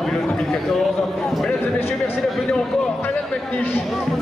pilotes 2014. Mesdames et messieurs, merci d'applaudir encore Alan McNish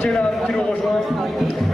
qui est là, qui nous rejoint.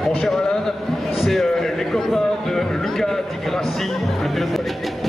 Mon cher Alan, c'est euh, les copains de Luca Di Grassi, le pilote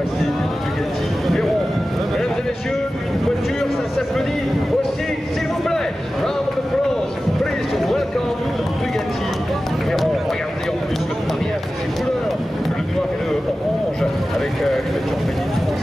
Passer Bugatti Véron. Mesdames et messieurs, voiture, ça aussi, s'il vous plaît. Round of applause, please welcome Bugatti Véron. Regardez en plus le de couleurs, le noir et le orange, avec euh,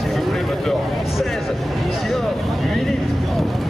s'il vous plaît, moteur 16 cylindres, 8 litres,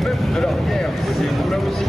même de l'arrière, c'est là aussi.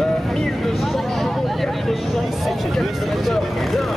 Euh, 1200 chevaux, 434 km et là,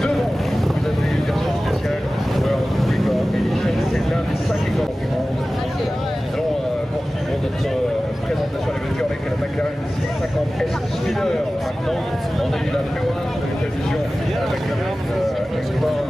devant, vous avez une version spéciale, World Record Edition, c'est l'un des 5 records du monde. Nous allons euh, poursuivre notre euh, présentation des voitures avec la McLaren 650S Speeder. Maintenant, on a eu la P1 de la télévision avec la euh, Expo euh,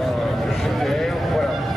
GTR. Voilà.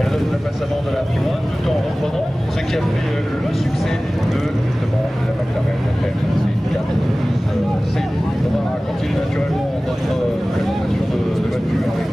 Elle donne le passement de la P1 tout en reprenant ce qui a fait euh, le succès de justement la McLaren MC4. Euh, c'est- on va continuer naturellement notre euh, présentation de, de voiture avec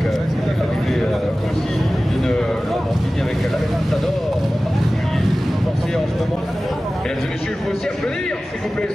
l'arrivée aussi d'une Lamborghini avec la Aventador en particulier. Pensez en ce moment. Mesdames et messieurs, il faut aussi applaudir, s'il vous plaît,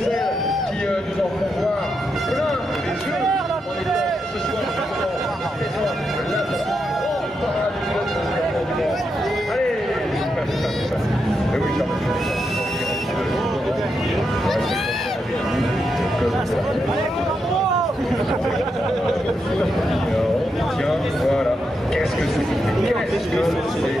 Qu'est-ce que c'est Qu'est-ce que c'est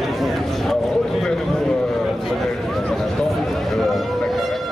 On va retrouver à nouveau euh, dans un instant. Le McLaren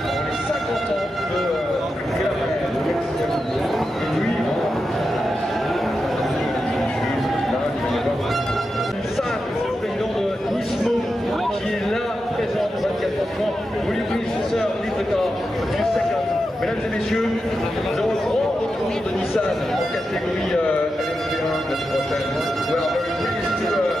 Mesdames et messieurs, nous avons le grand retour de Nissan en catégorie LMP1 l'année prochaine. We very pleased to, uh,